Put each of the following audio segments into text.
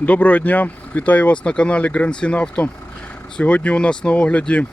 Доброго дня! Вітаю вас на каналі Грансін Авто. Сьогодні у нас на огляді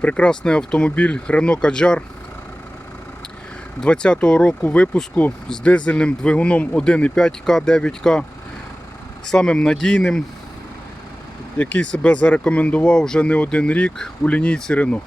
прекрасний автомобіль Renault Kadjar 20-го року випуску з дизельним двигуном 1.5 К9К, самим надійним, який себе зарекомендував вже не один рік у лінійці Renault.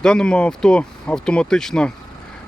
В даному авто автоматична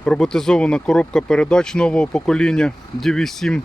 роботизована коробка передач нового покоління DV7.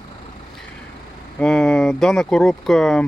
Е, Дана коробка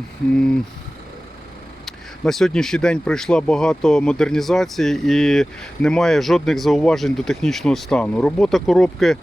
на сьогоднішній день пройшла багато модернізацій і немає жодних зауважень до технічного стану. Робота коробки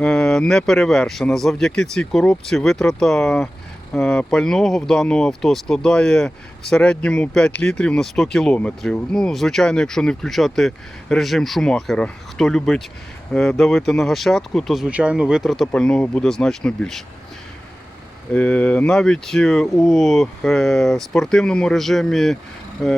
е, не перевершена. Завдяки цій коробці витрата е, пального в даного авто складає в середньому 5 літрів на 100 кілометрів. Ну, звичайно, якщо не включати режим Шумахера. Хто любить давити на гашетку, то звичайно витрата пального буде значно більше. Е, Навіть е, у е, спортивному режимі,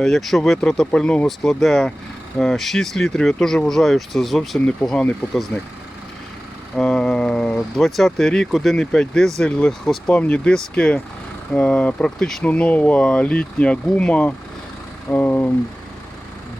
якщо витрата пального складе е, 6 літрів, я теж вважаю, що це зовсім непоганий показник. 20 рік, 1,5 дизель, легкосплавні диски, практично нова літня гума.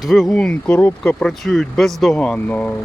Двигун, коробка працюють бездоганно,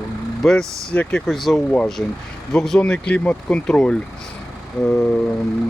без якихось зауважень. Двохзонний клімат-контроль. Е,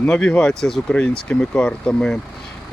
навігація з українськими картами.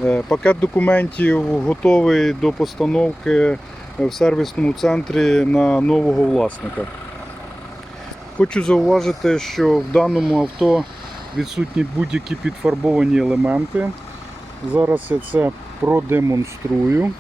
Е, Пакет документів готовий до постановки в сервісному центрі на нового власника. Хочу зауважити, що в даному авто відсутні будь-які підфарбовані елементи. Зараз я це продемонструю.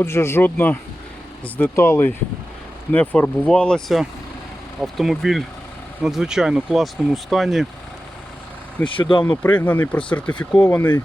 Отже, жодна з деталей не фарбувалася. Автомобіль в надзвичайно класному стані. Нещодавно пригнаний, просертифікований.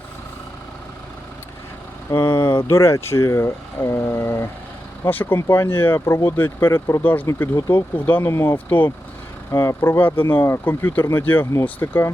Е, До речі, е, наша компанія проводить передпродажну підготовку. В даному авто е, проведена комп'ютерна діагностика.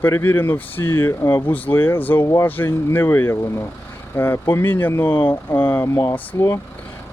Перевірено всі вузли, зауважень не виявлено. Е, Поміняно е, масло.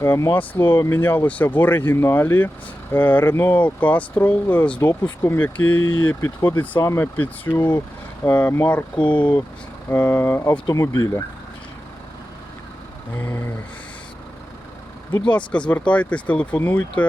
Е, Масло мінялося в оригіналі Renault Castrol з допуском, який підходить саме під цю марку автомобіля. Будь ласка, звертайтесь, телефонуйте.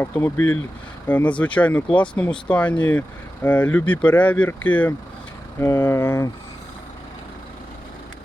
Автомобіль в надзвичайно класному стані. Любі перевірки.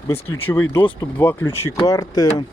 Безключовий доступ, два ключі карти.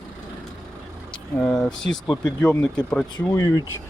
Е, Всі склопідйомники працюють.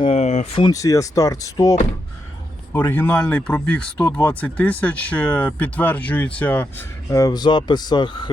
Е, Функція старт-стоп. Оригінальний пробіг 120 тисяч. Е, Підтверджується в записах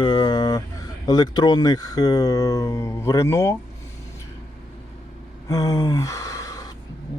електронних в. Е,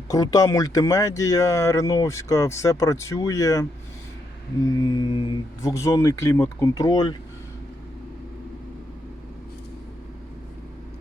Крута мультимедія реновська, все працює. Двохзонний клімат-контроль.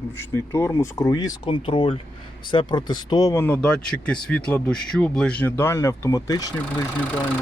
Ручний тормоз, круїз-контроль. Все протестовано, датчики світла дощу, ближнє дальнє, автоматичні ближні дальні.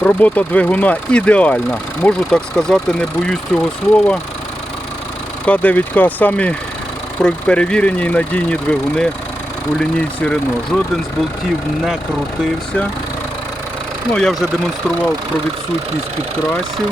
Робота двигуна ідеальна. Можу так сказати, не боюсь цього слова. К9К самі перевірені і надійні двигуни у лінійці Renault. Жоден з болтів не крутився. Ну, я вже демонстрував про відсутність підкрасів.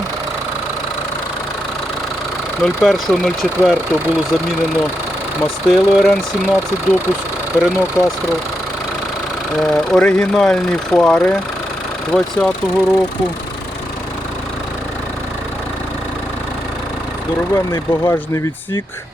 01.04 було замінено мастило РН17 допуск Renault Castrol. Е, оригінальні фари 2020 року. Здоровенний багажний відсік.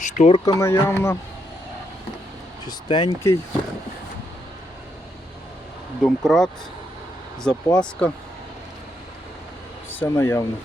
Шторка наявна. Чистенький. Домкрат, запаска. Все наявно.